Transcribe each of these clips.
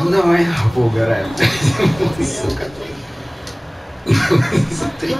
Ну давай, поугараем. Сука. За 30.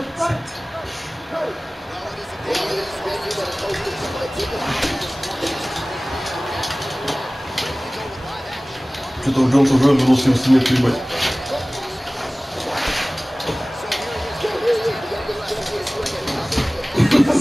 Что-то у Джонса уже вернулся его сильнее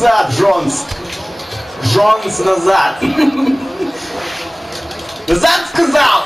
Назад, Джонс! Джонс, назад! Назад сказал!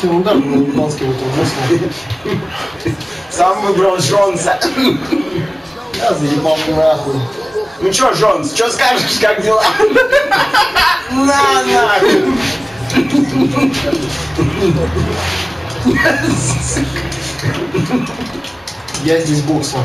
Ты удар был ебанский в этом мысли. Сам выбрал Джонса. Я заебал нахуй. Ну чё, Джонс, чё скажешь, как дела? Я здесь боксер.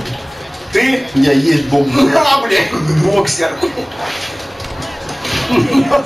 Ты? Я есть бог. А, блядь, боксер.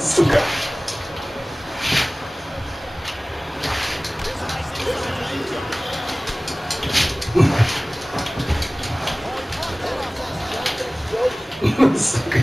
Сука. Сука.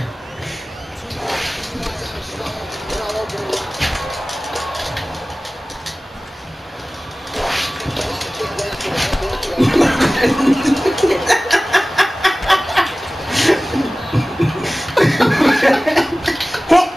Хоп!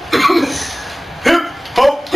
Хип! Хоп!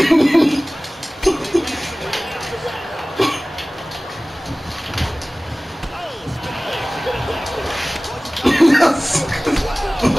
Сука.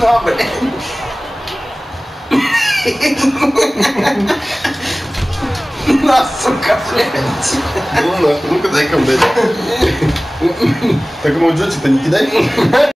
А, блядь. На, Так ему джойстик-то не кидай.